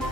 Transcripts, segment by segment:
え!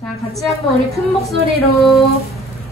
자, 같이 한번 우리 큰 목소리로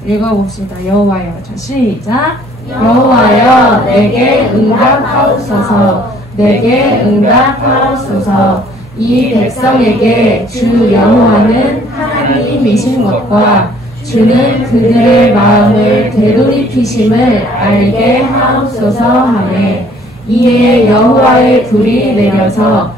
읽어봅시다. 여호와여. 자, 시작. 여호와여, 내게 응답하옵소서. 내게 응답하옵소서. 이 백성에게 주 여호와는 하나님이신 것과 주는 그들의 마음을 되돌이피심을 알게 하옵소서 하매 이에 여호와의 불이 내려서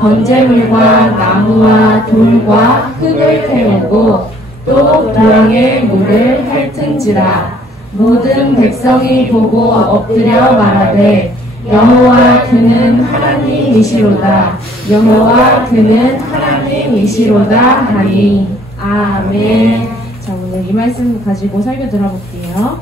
번제물과 나무와 돌과 흙을 태우고 또 도랑의 물을 핥은지라. 모든 백성이 보고 엎드려 말하되 여호와 그는 하나님이시로다. 여호와 그는 하나님이시로다 하니. 아멘. 자 오늘 이 말씀 가지고 설교 들어볼게요.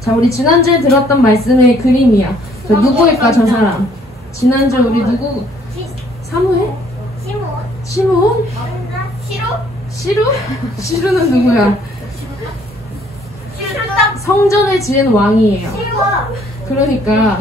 자 우리 지난주에 들었던 말씀의 그림이야. 저 누구일까 저 사람? 지난주 우리 누구 사무엘? 시몬? 없나? 시로? 시루? 시루는 누구야? 시루떡 성전을 지은 왕이에요. 시로 그러니까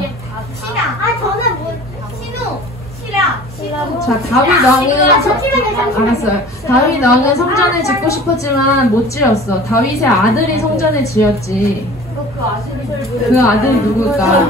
시라 아 저는 뭐 신우 시라 시라 자 다윗 왕은 성- 잠시만요, 잠시만요. 알았어요. 다윗 왕은 성전을 짓고 싶었지만 못 지었어. 다윗의 아들이 성전을 지었지. 그 아들이 누굴까?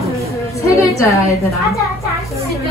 세 글자야 얘들아.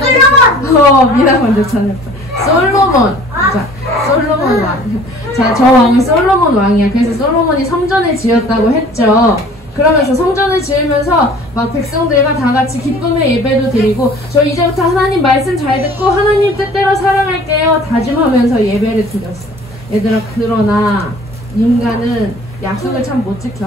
솔로몬 어 미나 먼저 찾았다. 솔로몬. 자 솔로몬 왕. 자 저 왕은 솔로몬 왕이야. 그래서 솔로몬이 성전을 지었다고 했죠. 그러면서 성전을 지으면서 막 백성들과 다 같이 기쁨의 예배도 드리고 저 이제부터 하나님 말씀 잘 듣고 하나님 뜻대로 살아갈게요 다짐하면서 예배를 드렸어. 얘들아 그러나 인간은 약속을 참 못 지켜.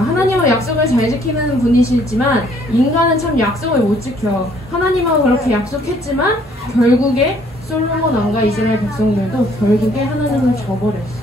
하나님은 약속을 잘 지키는 분이시지만 인간은 참 약속을 못 지켜. 하나님하고 그렇게 약속했지만 결국에 솔로몬 왕과 이스라엘 백성들도 결국에 하나님을 저버렸어.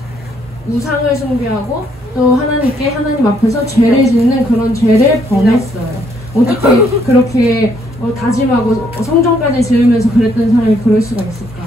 우상을 숭배하고 또 하나님께 하나님 앞에서 죄를 짓는 그런 죄를 범했어요. 어떻게 그렇게 어, 다짐하고 성전까지 지으면서 그랬던 사람이 그럴 수가 있을까?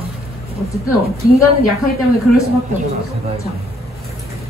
어쨌든 인간은 약하기 때문에 그럴 수밖에 없어. 자.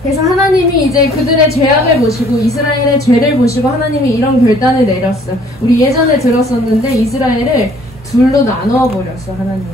그래서 하나님이 이제 그들의 죄악을 보시고 이스라엘의 죄를 보시고 하나님이 이런 결단을 내렸어요. 우리 예전에 들었었는데 이스라엘을 둘로 나누어 버렸어 하나님이.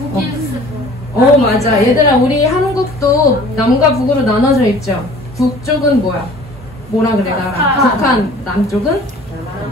어. 어 맞아. 얘들아 우리 한국도 남과 북으로 나눠져 있죠? 북쪽은 뭐야? 뭐라 그래 나라? 북한. 남쪽은?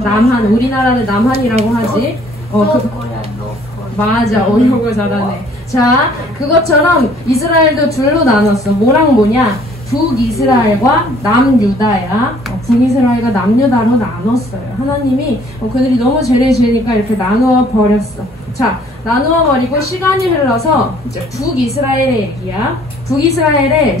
남한. 우리나라는 남한이라고 하지. 어 그 맞아. 어려워 잘하네. 자 그것처럼 이스라엘도 둘로 나눴어. 뭐랑 뭐냐 북이스라엘과 남유다야. 어, 북이스라엘과 남유다로 나눴어요. 하나님이 어, 그들이 너무 죄를 지으니까 이렇게 나누어 버렸어. 자 나누어 버리고 시간이 흘러서 이제 북이스라엘의 얘기야. 북이스라엘의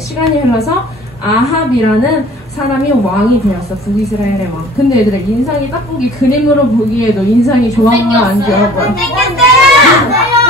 시간이 흘러서 아합이라는 사람이 왕이 되었어. 북이스라엘의 왕. 근데 얘들아 인상이 딱 보기 그림으로 보기에도 인상이 좋아보면 안 좋아 보여? 생겼어요.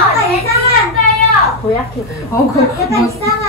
아까 예상은 안 돼요. 고약해 보여. 어, 그, 약간 뭐, 이상한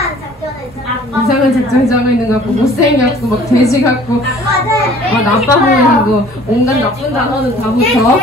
이상한 작전자가 있는 것 같고 못생겼고 막 돼지 같고. 맞아요 어, 나빠 보이고. 온갖 나쁜 단어는 다 붙어.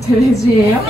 돼지예요?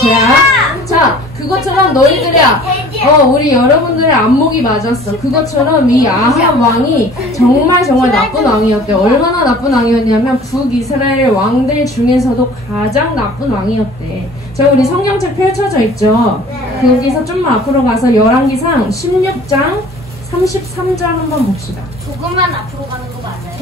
자, 자 그것처럼 너희들이야 어 우리 여러분들의 안목이 맞았어. 그것처럼 이 아합 왕이 정말 정말 나쁜 왕이었대. 얼마나 나쁜 왕이었냐면 북이스라엘 왕들 중에서도 가장 나쁜 왕이었대. 자 우리 성경책 펼쳐져 있죠 거기서 좀만 앞으로 가서 열왕기상 16장 33절 한번 봅시다. 조금만 앞으로 가는 거 맞아요?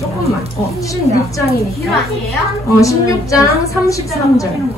조금만. 어 16장이니까. 아니에요? 어 16장 33절.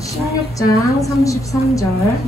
16장 33절.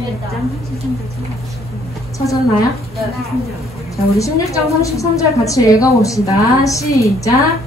찾았나요? 자 우리 16장 33절 같이 읽어봅시다. 시작.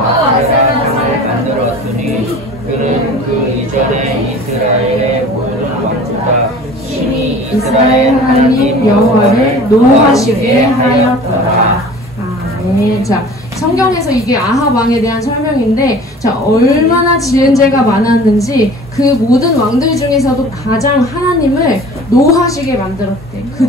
아세나를 만들었으니 그는 그 이전에 이스라엘의 모든 왕보다 심히 이스라엘 하나님 여호와를 노하시게 하였더라. 아, 네, 자 성경에서 이게 아합 왕에 대한 설명인데 자 얼마나 지은 죄가 많았는지 그 모든 왕들 중에서도 가장 하나님을 노하시게 만들었대. 그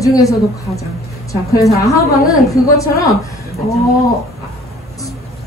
중에서도 가장. 자 그래서 아합 왕은 그것처럼 어.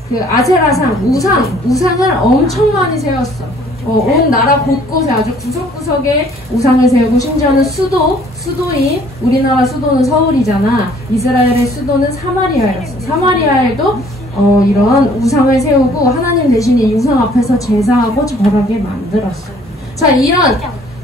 그 아세라상 우상 우상을 엄청 많이 세웠어. 어, 온 나라 곳곳에 아주 구석구석에 우상을 세우고 심지어는 수도 수도인 우리나라 수도는 서울이잖아. 이스라엘의 수도는 사마리아였어. 사마리아에도 어, 이런 우상을 세우고 하나님 대신에 이 우상 앞에서 제사하고 절하게 만들었어. 자 이런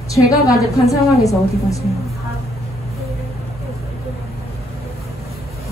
죄가 가득한 상황에서 어디 가세요?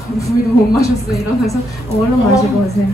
우리도 못 마셨어 일어나서 어, 얼른 마시고 오세요.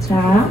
자.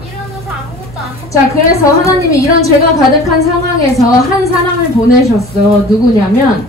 자, 그래서 하나님이 이런 죄가 가득한 상황에서 한 사람을 보내셨어. 누구냐면,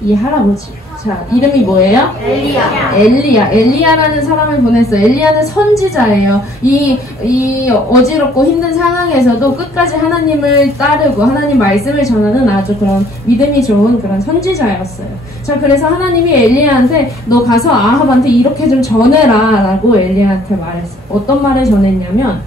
이 할아버지. 자, 이름이 뭐예요? 엘리야. 엘리야. 엘리야라는 사람을 보냈어. 엘리야는 선지자예요. 이, 이 어지럽고 힘든 상황에서도 끝까지 하나님을 따르고 하나님 말씀을 전하는 아주 그런 믿음이 좋은 그런 선지자였어요. 자, 그래서 하나님이 엘리야한테 너 가서 아합한테 이렇게 좀 전해라. 라고 엘리야한테 말했어. 어떤 말을 전했냐면,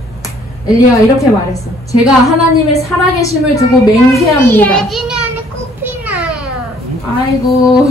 엘리야가 이렇게 말했어. 제가 하나님의 살아계심을 두고 맹세합니다. 예진이 언니 코피 나요. 아이고,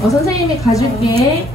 어, 선생님이 가줄게.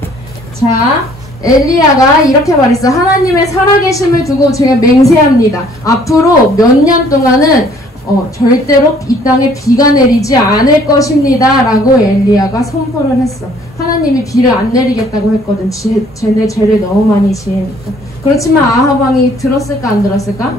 자, 엘리야가 이렇게 말했어. 하나님의 살아계심을 두고 제가 맹세합니다. 앞으로 몇 년 동안은 어, 절대로 이 땅에 비가 내리지 않을 것입니다. 라고 엘리야가 선포를 했어. 하나님이 비를 안 내리겠다고 했거든. 지, 쟤네 죄를 너무 많이 지으니까. 그렇지만 아하방이 들었을까 안 들었을까?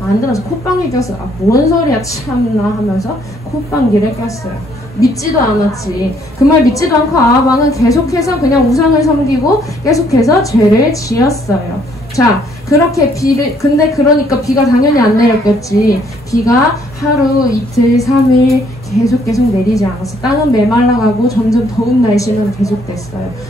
안 들어서 콧방귀 꼈어. 아, 뭔 소리야, 참나 하면서 콧방귀를 꼈어요. 믿지도 않았지. 그 말 믿지도 않고 아하방은 계속해서 그냥 우상을 섬기고 계속해서 죄를 지었어요. 자, 그렇게 비를, 근데 그러니까 비가 당연히 안 내렸겠지. 비가 하루, 이틀, 삼일 계속 계속 내리지 않았어. 땅은 메말라가고 점점 더운 날씨는 계속됐어요.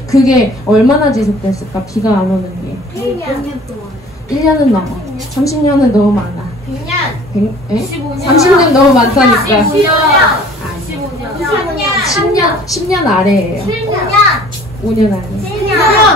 그게 얼마나 지속됐을까? 비가 안 오는 게. 1년은 넘어. 30년은 너무 많아. 100년. 100, 에? 30년 너무 많다니까. 15년. 10년, 15년. 10년 아래예요. 7년. 5년 아래. 7년.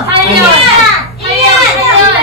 8년. 1년. 2년.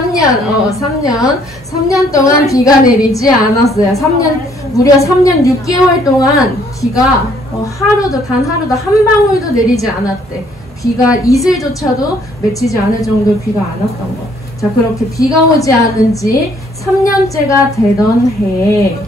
3년. 3년, 어, 3년. 3년 동안 비가 내리지 않았어요. 3년, 무려 3년 6개월 동안 비가 어, 하루도, 단 하루도 한 방울도 내리지 않았대. 비가 이슬조차도 맺히지 않을 정도 비가 안 왔던 거. 자, 그렇게 비가 오지 않은 지 3년째가 되던 해에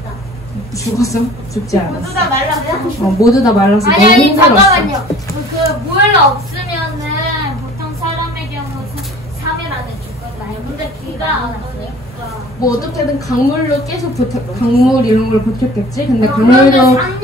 죽었어? 죽지 않았어. 모두 다 말랐어. 어, 모두 다 말라서 아니 너무 아니 힘들었어. 잠깐만요. 그 물 없으면은 보통 사람의 경우 3일 안에 죽거든요. 근데 비가 안 오니까. 뭐 어떻게든 강물로 계속 버텨, 강물 이런 걸 버텼겠지? 근데 어, 강물도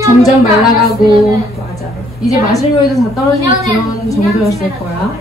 점점 말라가고. 맞아. 이제 마실 물도 다 떨어지는 그런 2년은 정도였을 거야.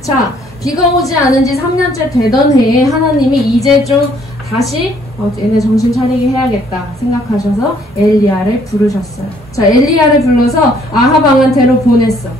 자 비가 오지 않은 지 3년째 되던 해에 하나님이 이제 좀 다시 어, 얘네 정신 차리게 해야겠다 생각하셔서 엘리야를 부르셨어요. 자 엘리야를 불러서 아하방한테로 보냈어.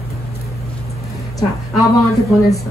자 아하방한테 보냈어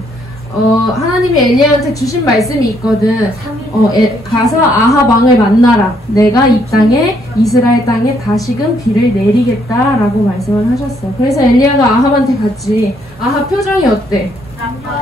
어, 하나님이 엘리야한테 주신 말씀이 있거든. 어, 에- 가서 아합 왕을 만나라. 내가 이 땅에 이스라엘 땅에 다시금 비를 내리겠다라고 말씀을 하셨어요. 그래서 엘리야가 아합한테 갔지. 아합 표정이 어때?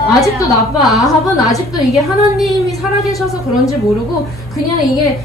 아직도 나빠. 아합은 아직도 이게 하나님이 살아계셔서 그런지 모르고 그냥 이게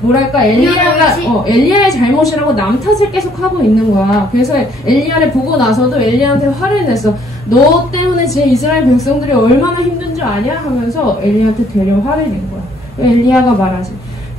뭐랄까 엘리야가 어, 엘리야의 잘못이라고 남 탓을 계속 하고 있는 거야. 그래서 엘리야를 보고 나서도 엘리야한테 화를 냈어. 너 때문에 지금 이스라엘 백성들이 얼마나 힘든 줄 아냐? 하면서 엘리야한테 되려 화를 낸 거야. 엘리야가 말하지.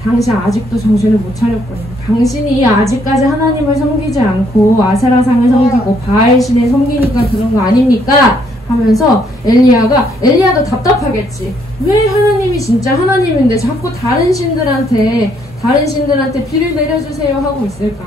당신 아직도 정신을 못 차렸거든. 당신이 아직까지 하나님을 섬기지 않고 아세라상을 섬기고 바알 신을 섬기니까 그런 거 아닙니까? 하면서 엘리야가 엘리야도 답답하겠지. 왜 하나님이 진짜 하나님인데 자꾸 다른 신들한테 다른 신들한테 비를 내려주세요 하고 있을까?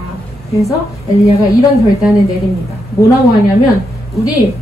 그래서 엘리야가 이런 결단을 내립니다. 뭐라고 하냐면 우리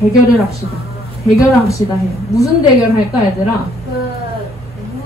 대결을 합시다. 대결을 합시다 해요. 무슨 대결 할까 얘들아? 그 무-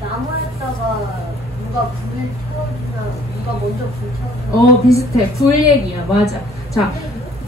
나무에다가 누가 불을 태워주면 누가 먼저 불 태워주면 어 비슷해. 불 얘기야. 맞아. 자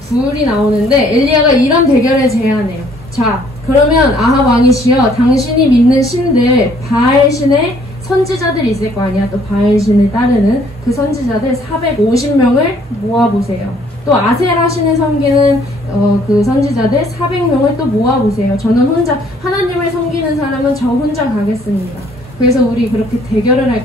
불이 나오는데 엘리야가 이런 대결을 제안해요. 자 그러면 아합 왕이시여 당신이 믿는 신들 바알 신의 선지자들이 있을 거 아니야. 또 바알 신을 따르는 그 선지자들 450명을 모아보세요. 또 아세라 신을 섬기는 어, 그 선지자들 400명을 또 모아보세요. 저는 혼자 하나님을 섬기는 사람은 저 혼자 가겠습니다. 그래서 우리 그렇게 대결을 할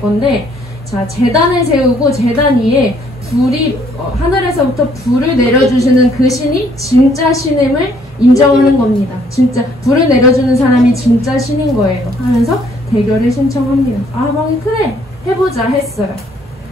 건데 자 재단을 세우고 재단 위에 불이 어, 하늘에서부터 불을 내려주시는 그 신이 진짜 신임을 인정하는 겁니다. 진짜 불을 내려주는 사람이 진짜 신인 거예요. 하면서 대결을 신청합니다. 아 왕이 그래 해보자 했어요.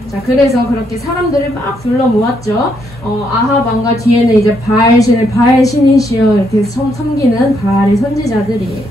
자, 그래서 그렇게 사람들을 막 불러 모았죠. 어, 아합 왕과 뒤에는 이제 바알 신을 바알 신이시여 이렇게 섬, 섬기는 바알의 선지자들이에요.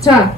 자,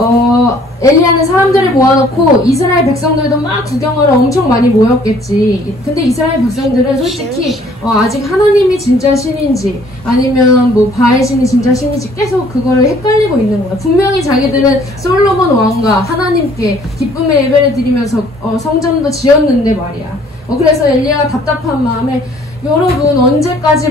어, 엘리야는 사람들을 모아놓고 이스라엘 백성들도 막 구경하러 엄청 많이 모였겠지. 근데 이스라엘 백성들은 솔직히 어, 아직 하나님이 진짜 신인지 아니면 뭐 바알 신이 진짜 신인지 계속 그거를 헷갈리고 있는 거야. 분명히 자기들은 솔로몬 왕과 하나님께 기쁨의 예배를 드리면서 어, 성전도 지었는데 말이야. 어, 그래서 엘리야가 답답한 마음에 여러분 언제까지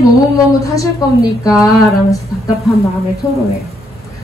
머뭇머뭇 하실 겁니까? 라면서 답답한 마음을 토로해요.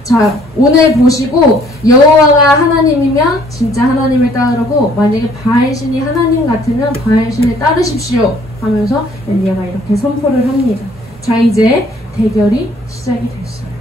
자, 오늘 보시고 여호와가 하나님이면 진짜 하나님을 따르고 만약에 바알신이 하나님 같으면 바알신을 따르십시오 하면서 엘리야가 이렇게 선포를 합니다. 자, 이제 대결이 시작이 됐어요.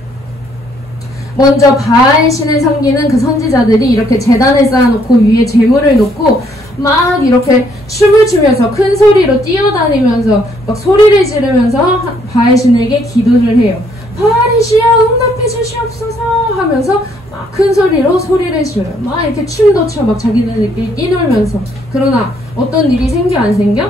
먼저 바알신을 섬기는 그 선지자들이 이렇게 재단을 쌓아놓고 위에 재물을 놓고 막 이렇게 춤을 추면서 큰 소리로 뛰어다니면서 막 소리를 지르면서 바알신에게 기도를 해요. 바리시여 응답해 주시옵소서 하면서 막 큰 소리로 소리를 지어요. 막 이렇게 춤도 춰 막 자기네들끼리 뛰놀면서 그러나 어떤 일이 생겨 안 생겨?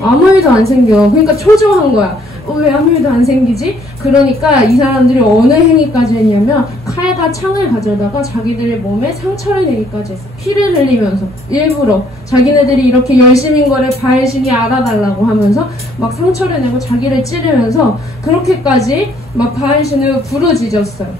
아무 일도 안 생겨. 그러니까 초조한 거야. 어, 왜 아무 일도 안 생기지? 그러니까 이 사람들이 어느 행위까지 했냐면 칼과 창을 가져다가 자기들의 몸에 상처를 내기까지 했어. 피를 흘리면서 일부러 자기네들이 이렇게 열심인 거를 바알신이 알아달라고 하면서 막 상처를 내고 자기를 찌르면서 그렇게까지 막 바알신을 부르짖었어요.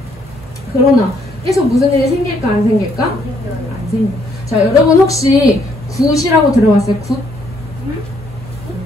그러나 계속 무슨 일이 생길까 안 생길까? 안 생겨. 자 여러분 혹시 굿이라고 들어봤어요? 굿?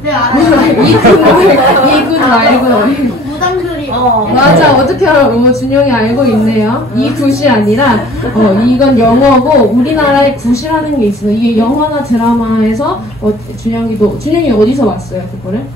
네, 알아요. 이 good 말고 무당들이. 어. 맞아 어떻게 알아? 어, 준영이 알고 있네요. 이 good이 아니라 어, 이건 영어고 우리나라에 굿이라는 게 있어요. 이게 영화나 드라마에서 어, 준영이도 준영이 어디서 봤어요 그거를?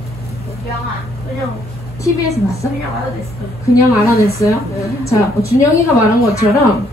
영아. 그냥, TV에서 봤어? 그냥 알아냈어. 그냥 알아냈어요? 자, 어, 준영이가 말한 것처럼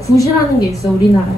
굿이라는 게 있어 우리나라에.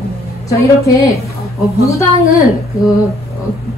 자 이렇게 어, 무당은 그 어,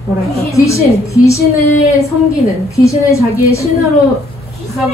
뭐랄까 귀신 귀신을 섬기는 귀신을 자기의 신으로 하고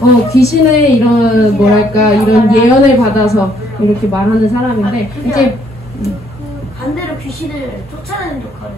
어 귀신의 이런 뭐랄까 이런 예언을 받아서 이렇게 말하는 사람인데 이게 반대로 귀신을 쫓아내는 역할을.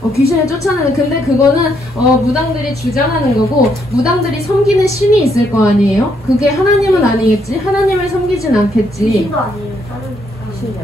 어, 귀신을 쫓아내는 근데 그거는 어, 무당들이 주장하는 거고 무당들이 섬기는 신이 있을 거 아니에요? 그게 하나님은 아니겠지? 하나님을 섬기진 않겠지. 귀신도 아니에요. 다른 귀신이야.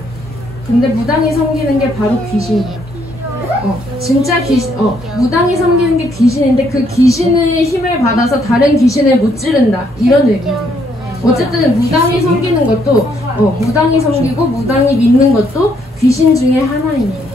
근데 무당이 섬기는 게 바로 귀신이야. 어, 진짜 귀신, 어, 무당이 섬기는 게 귀신인데 그 귀신의 힘을 받아서 다른 귀신을 못 지른다. 이런 의미예요. 어쨌든 무당이 섬기는 것도, 어, 무당이 섬기고 무당이 믿는 것도 귀신 중에 하나입니다.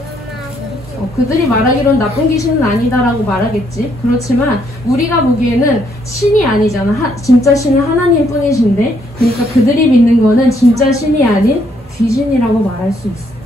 어, 그들이 말하기론 나쁜 귀신은 아니다라고 말하겠지. 그렇지만 우리가 보기에는 신이 아니잖아. 하- 진짜 신은 하나님 뿐이신데, 그러니까 그들이 믿는 거는 진짜 신이 아닌 귀신이라고 말할 수 있어.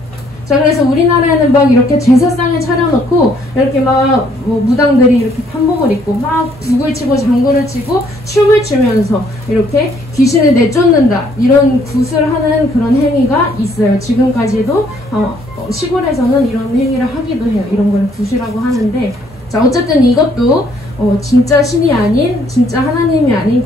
자, 그래서 우리나라에는 막 이렇게 제사상을 차려놓고, 이렇게 막, 뭐, 무당들이 이렇게 판복을 입고, 막 북을 치고 장구를 치고, 춤을 추면서, 이렇게 귀신을 내쫓는다. 이런 굿을 하는 그런 행위가 있어요. 지금까지도, 어, 어, 시골에서는 이런 행위를 하기도 해요. 이런 걸 굿이라고 하는데, 자, 어쨌든 이것도, 어, 진짜 신이 아닌, 진짜 하나님이 아닌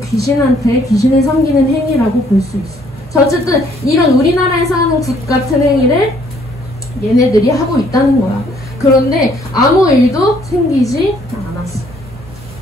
귀신한테 귀신을 섬기는 행위라고 볼 수 있어. 자, 어쨌든 이런 우리나라에서 하는 굿 같은 행위를 얘네들이 하고 있다는 거야. 그런데 아무 일도 생기지 않았어.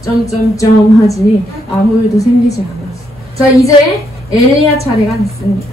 점점점 하지 아무 일도 생기지 않았어. 자 이제 엘리야 차례가 됐습니다.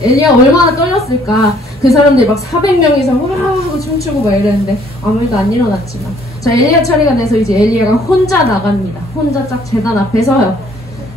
엘리야 얼마나 떨렸을까. 그 사람들이 막 400명이서 와 하고 춤추고 막 이랬는데 아무 일도 안 일어났지만 자 엘리야 차례가 돼서 이제 엘리야가 혼자 나갑니다. 혼자 딱 재단 앞에 서요.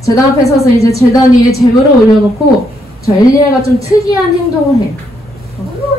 재단 앞에 서서 이제 재단 위에 재물을 올려놓고 자 엘리야가 좀 특이한 행동을 해요.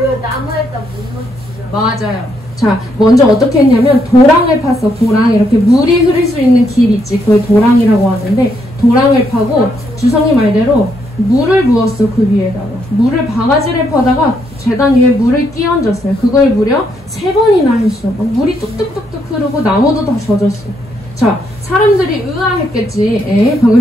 그 나무에다 물만 주죠. 맞아요. 자, 먼저 어떻게 했냐면 도랑을 팠어. 도랑 이렇게 물이 흐를 수 있는 길 있지. 그걸 도랑이라고 하는데 도랑을 파고 주성이 말대로 물을 부었어 그 위에다가 물을 바가지를 퍼다가 재단 위에 물을 끼얹었어요 그걸 무려 세 번이나 했어 막 물이 뚝뚝뚝뚝 흐르고 나무도 다 젖었어 자 사람들이 의아했겠지 에 방금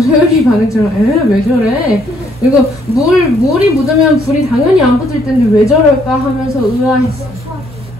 소율이 반응처럼 에왜 저래 이거 물 물이 묻으면 불이 당연히 안 붙을 텐데 왜 저럴까 하면서 의아했어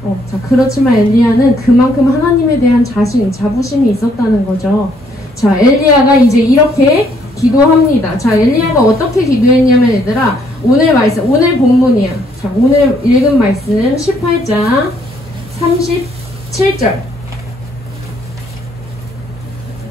어, 자 그렇지만 엘리야는 그만큼 하나님에 대한 자신 자부심이 있었다는 거죠 자 엘리야가 이제 이렇게 기도합니다. 자, 엘리야가 어떻게 기도했냐면 얘들아, 오늘 말씀, 오늘 본문이야. 자, 오늘 읽은 말씀 18장 37절.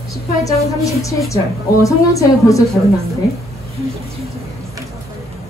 18장 37절. 어, 성경책을 벌써 닫으면 안 돼.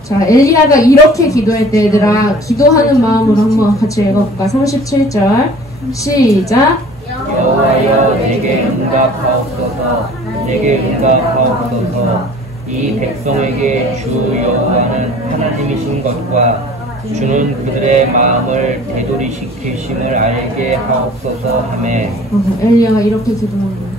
자, 엘리야가 이렇게 기도했대, 얘들아. 기도하는 마음으로 한번 같이 읽어볼까? 37절. 시작. 여호와여 내게 응답하옵소서 내게 응답하옵소서 이 백성에게 주 여호와는 하나님이신 것과 주는 그들의 마음을 되돌이시키심을 알게 하옵소서 하매 어, 엘리야가 이렇게 기도한 거예요.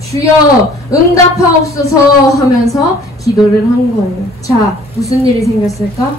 주여 응답하옵소서 하면서 기도를 한 거예요. 자, 무슨 일이 생겼을까?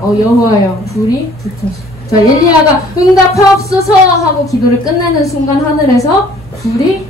어, 여호와여 불이 붙었어. 자, 엘리야가 응답하옵소서 하고 기도를 끝내는 순간 하늘에서 불이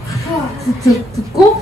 붙, 붙고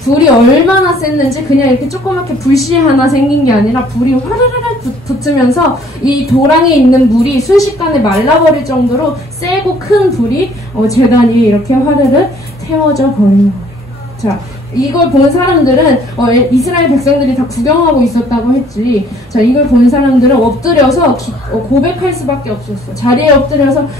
불이 얼마나 셌는지 그냥 이렇게 조그맣게 불씨 하나 생긴 게 아니라 불이 화르르르 붙- 붙으면서 이 도랑에 있는 물이 순식간에 말라버릴 정도로 세고 큰 불이 어, 재단 위에 이렇게 화르르 태워져 버린 거예요. 자, 이걸 본 사람들은 어, 에- 이스라엘 백성들이 다 구경하고 있었다고 했지. 자, 이걸 본 사람들은 엎드려서 기- 어, 고백할 수밖에 없었어. 자리에 엎드려서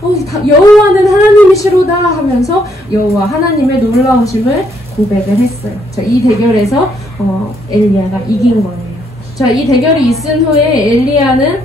어, 다- 여호와는 하나님이시로다 하면서 여호와 하나님의 놀라우심을 고백을 했어요. 자, 이 대결에서 어, 엘리야가 이긴 거예요. 자, 이 대결이 있은 후에 엘리야는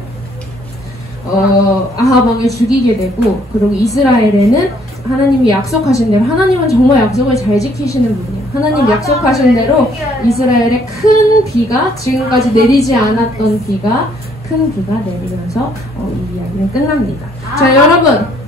어, 아하방을 죽이게 되고 그리고 이스라엘에는 하나님이 약속하신 대로 하나님은 정말 약속을 잘 지키시는 분이에요. 하나님 약속하신 대로 이스라엘에 큰 비가 지금까지 내리지 않았던 비가 큰 비가 내리면서 어, 이 이야기는 끝납니다. 자 여러분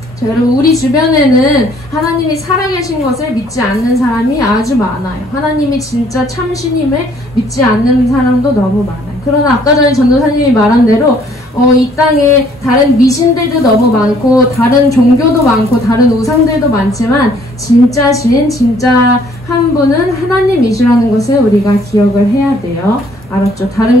자, 여러분, 우리 주변에는 하나님이 살아계신 것을 믿지 않는 사람이 아주 많아요. 하나님이 진짜 참 신임을 믿지 않는 사람도 너무 많아요. 그러나 아까 전에 전도사님이 말한 대로, 어, 이 땅에 다른 미신들도 너무 많고, 다른 종교도 많고, 다른 우상들도 많지만, 진짜 신, 진짜 한 분은 하나님이시라는 것을 우리가 기억을 해야 돼요. 알았죠? 다른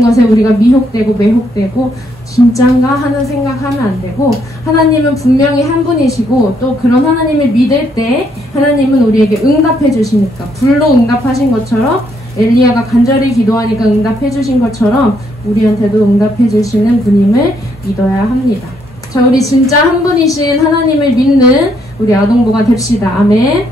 것에 우리가 미혹되고 매혹되고 진짠가 하는 생각하면 안 되고 하나님은 분명히 한 분이시고 또 그런 하나님을 믿을 때 하나님은 우리에게 응답해 주시니까 불로 응답하신 것처럼 엘리야가 간절히 기도하니까 응답해 주신 것처럼 우리한테도 응답해 주시는 분임을 믿어야 합니다. 자, 우리 진짜 한 분이신 하나님을 믿는 우리 아동부가 됩시다. 아멘.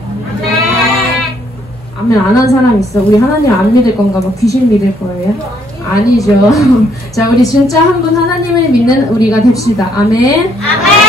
아멘 안한 사람 있어. 우리 하나님 안 믿을 건가 봐. 귀신 믿을 거예요? 아니죠. 자, 우리 진짜 한 분 하나님을 믿는 우리가 됩시다. 아멘. 아멘.